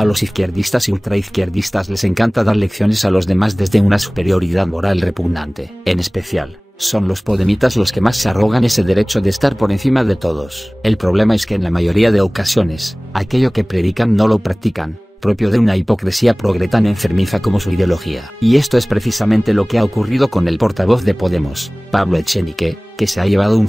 A los izquierdistas y ultraizquierdistas les encanta dar lecciones a los demás desde una superioridad moral repugnante. En especial, son los podemitas los que más se arrogan ese derecho de estar por encima de todos. El problema es que en la mayoría de ocasiones, aquello que predican no lo practican, propio de una hipocresía progre tan enfermiza como su ideología. Y esto es precisamente lo que ha ocurrido con el portavoz de Podemos, Pablo Echenique, que se ha llevado un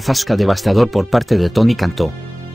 zasca devastador por parte de Tony Cantó.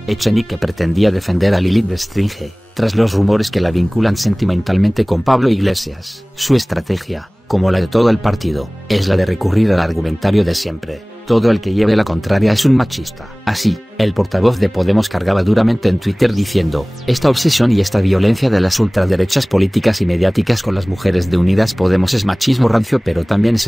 Echenique pretendía defender a Lilith Bestringe, tras los rumores que la vinculan sentimentalmente con Pablo Iglesias. Su estrategia, como la de todo el partido, es la de recurrir al argumentario de siempre todo el que lleve la contraria es un machista. Así, el portavoz de Podemos cargaba duramente en Twitter diciendo, esta obsesión y esta violencia de las ultraderechas políticas y mediáticas con las mujeres de Unidas Podemos es machismo rancio pero también es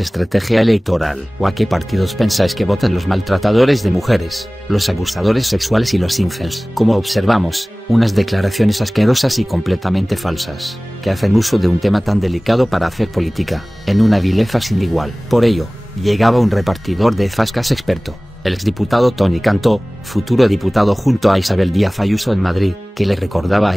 estrategia electoral. ¿O a qué partidos pensáis que votan los maltratadores de mujeres, los abusadores sexuales y los incels? Como observamos, unas declaraciones asquerosas y completamente falsas, que hacen uso de un tema tan delicado para hacer política, en una vileza sin igual. Por ello, llegaba un repartidor de fascas experto, el exdiputado Tony Cantó, futuro diputado junto a Isabel Díaz Ayuso en Madrid, que le recordaba a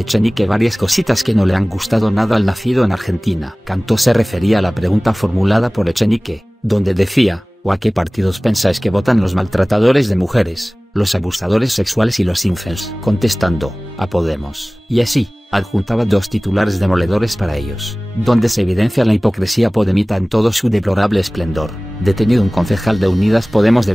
Echenique varias cositas que no le han gustado nada al nacido en Argentina. Cantó se refería a la pregunta formulada por Echenique, donde decía, ¿o a qué partidos pensáis que votan los maltratadores de mujeres, los abusadores sexuales y los infels? Contestando, a Podemos. Y así, adjuntaba dos titulares demoledores para ellos, donde se evidencia la hipocresía podemita en todo su deplorable esplendor. Detenido un concejal de Unidas Podemos de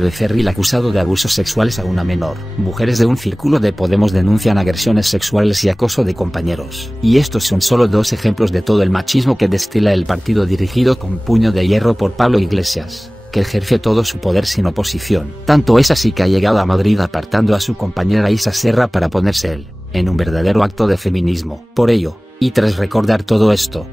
Becerril acusado de abusos sexuales a una menor. Mujeres de un círculo de Podemos denuncian agresiones sexuales y acoso de compañeros. Y estos son solo dos ejemplos de todo el machismo que destila el partido dirigido con puño de hierro por Pablo Iglesias que ejerce todo su poder sin oposición. Tanto es así que ha llegado a Madrid apartando a su compañera Isa Serra para ponerse él en un verdadero acto de feminismo. Por ello, y tras recordar todo esto,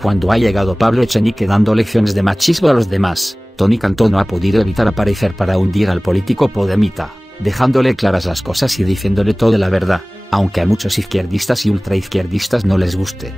cuando ha llegado Pablo Echenique dando lecciones de machismo a los demás, Tony Cantó no ha podido evitar aparecer para hundir al político podemita, dejándole claras las cosas y diciéndole toda la verdad, aunque a muchos izquierdistas y ultraizquierdistas no les guste.